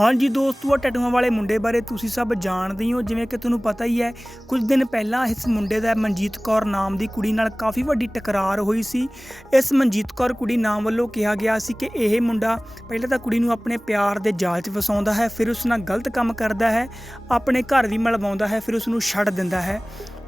ਹਾਂਜੀ ਦੋਸਤੋ, ਆਹ ਟੈਟੂਆਂ ਵਾਲੇ ਮੁੰਡੇ ਬਾਰੇ ਤੁਸੀਂ ਸਭ ਜਾਣਦੇ ਹੀ ਹੋ, ਜਿਵੇਂ ਕਿ ਤੁਹਾਨੂੰ ਪਤਾ ਹੀ ਹੈ, ਕੁਝ ਦਿਨ ਪਹਿਲਾਂ ਇਸ ਮੁੰਡੇ ਦਾ ਮਨਜੀਤ ਕੌਰ ਨਾਮ ਦੀ ਕੁੜੀ ਨਾਲ ਕਾਫੀ ਵੱਡੀ ਟਕਰਾਰ ਹੋਈ ਸੀ। ਇਸ ਮਨਜੀਤ ਕੌਰ ਕੁੜੀ ਨਾਮ ਵੱਲੋਂ ਕਿਹਾ ਗਿਆ ਸੀ ਕਿ ਇਹ ਮੁੰਡਾ ਪਹਿਲਾਂ ਤਾਂ ਕੁੜੀ ਨੂੰ ਆਪਣੇ ਪਿਆਰ ਦੇ ਜਾਲ 'ਚ ਫਸਾਉਂਦਾ ਹੈ, ਫਿਰ ਉਸ ਨਾਲ ਗਲਤ ਕੰਮ ਕਰਦਾ ਹੈ, ਆਪਣੇ ਘਰ ਵੀ ਮਲਵਾਉਂਦਾ ਹੈ, ਫਿਰ ਉਸ ਨੂੰ ਛੱਡ ਦਿੰਦਾ ਹੈ।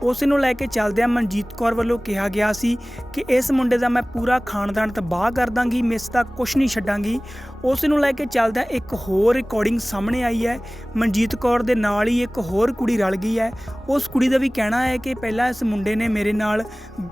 ਉਸ ਨੂੰ ਲੈ ਕੇ ਚੱਲਦਿਆਂ ਮਨਜੀਤ ਕੌਰ ਵੱਲੋਂ ਕਿਹਾ ਗਿਆ ਸੀ ਕਿ ਇਸ ਮੁੰਡੇ ਦਾ ਮੈਂ ਪੂਰਾ ਖਾਨਦਾਨ ਤਬਾਹ ਕਰ ਦਾਂਗੀ, ਮਿਸ ਦਾ ਕੁਝ ਨਹੀਂ ਛੱਡਾਂਗੀ। ਉਸ ਨੂੰ ਲੈ ਕੇ ਚੱਲਦਿਆਂ ਇੱਕ ਹੋਰ ਰਿਕਾਰਡਿੰਗ ਸਾਹਮਣੇ ਆਈ ਹੈ। ਮਨਜੀਤ ਕੌਰ ਦੇ ਨਾਲ ਹੀ ਇੱਕ ਹੋਰ ਕੁੜੀ ਰਲ ਗਈ ਹੈ। ਉਸ ਕੁੜੀ ਦਾ ਵੀ ਕਹਿਣਾ ਹੈ ਕਿ ਪਹਿਲਾਂ ਇਸ ਮੁੰਡੇ ਨੇ ਮੇਰੇ ਨਾਲ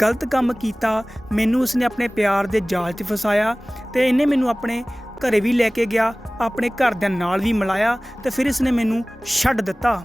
ਗਲਤ ਕੰਮ ਕੀਤਾ, ਮੈਨੂੰ ਉਸਨੇ ਆਪਣੇ ਪਿਆਰ ਦੇ ਜਾਲ 'ਚ ਫਸਾਇਆ ਤੇ ਇਹਨੇ ਮੈਨੂੰ ਆਪਣੇ ਘਰੇ ਵੀ ਲੈ ਕੇ ਗਿਆ, ਆਪਣੇ ਘਰਦਿਆਂ ਨਾਲ ਵੀ ਮਿਲਾਇਆ ਤੇ ਫਿਰ ਇਸਨੇ ਮੈਨੂੰ ਛੱਡ ਦਿੱਤਾ।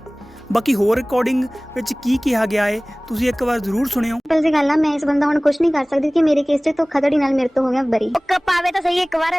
ਬਾਕੀ ਹੋਰ ਰਿਕਾਰਡਿੰਗ ਵਿੱਚ ਕੀ ਕਿਹਾ ਗਿਆ ਹੈ ਤੁਸੀਂ ਇੱਕ ਵਾਰ ਜ਼ਰੂਰ ਸੁਣਿਓ। ਸਿੰਪਲ ਜੀ ਗੱਲ ਆ ਮੈਂ ਇਸ ਬੰਦਾ ਹੁਣ ਕੁਝ ਨਹੀਂ ਕਰ ਸਕਦੀ ਕਿ ਮੇਰੇ ਕੇਸ 'ਚ ਧੋਖਾਧੜੀ ਨਾਲ ਮੇਰੇ ਤੋਂ ਹੋ ਗਿਆ ਬਰੀ। ਉਹ ਪਾਵੇ ਤਾਂ ਸਹੀ ਇੱਕ ਵਾਰ।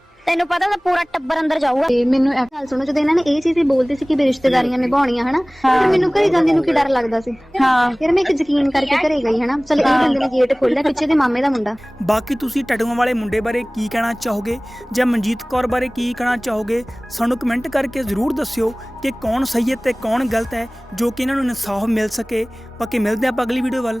ਤੈਨੂੰ ਪਤਾ ਤਾਂ ਪੂਰਾ ਟੱਬਰ ਅੰਦਰ ਜਾਊਗਾ। ਤੇ ਮੈਨੂੰ ਇਹ ਗੱਲ ਸੁਣੋ ਜਦੋਂ ਇਹਨਾਂ ਨੇ ਇਹ ਚੀਜ਼ ਹੀ ਬੋਲਦੀ ਸੀ ਕਿ ਵੀ ਰਿਸ਼ਤੇਦਾਰੀਆਂ ਨਿਭਾਉਣੀਆਂ ਹਨਾ ਫਿਰ ਮੈਨੂੰ ਘਰੇ ਜਾਂਦੇ ਨੂੰ ਕੀ ਡਰ ਲੱਗਦਾ ਸੀ? ਹਾਂ। ਫਿਰ ਮੈਂ ਇੱਕ ਯਕੀਨ ਕਰਕੇ ਘਰੇ ਗਈ ਹਨਾ। ਚਲ ਇਹ ਬੰਦੇ ਨੇ ਗੇਟ ਖੋਲ੍ਹਿਆ ਪਿੱਛੇ ਦੇ ਮਾਮੇ ਦਾ ਮੁੰਡਾ। ਬਾਕੀ ਤੁਸੀਂ ਟੈਟੂਆਂ ਵਾਲੇ ਮੁੰਡੇ ਬਾਰੇ ਕੀ ਕਹਿਣਾ ਚਾਹੋਗੇ? ਜਾਂ ਮਨਜੀਤ ਕੌਰ ਬਾਰੇ ਕੀ ਕਹਿਣਾ ਚਾਹੋਗੇ? ਸਾਨੂੰ ਕਮੈਂਟ ਕਰਕੇ ਜ਼ਰੂਰ ਦੱਸਿਓ ਕਿ ਕੌਣ ਸਹੀ ਹੈ ਤੇ ਕੌਣ ਗਲਤ ਹੈ ਜੋ ਕਿ ਇਹਨਾਂ ਨੂੰ ਇਨਸਾਫ ਮਿਲ ਸਕੇ। ਬਾਕੀ ਮਿਲਦੇ ਆਪਾਂ ਅਗਲੀ ਵੀਡੀਓ ਵੱਲ।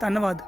ਧੰਨਵਾਦ।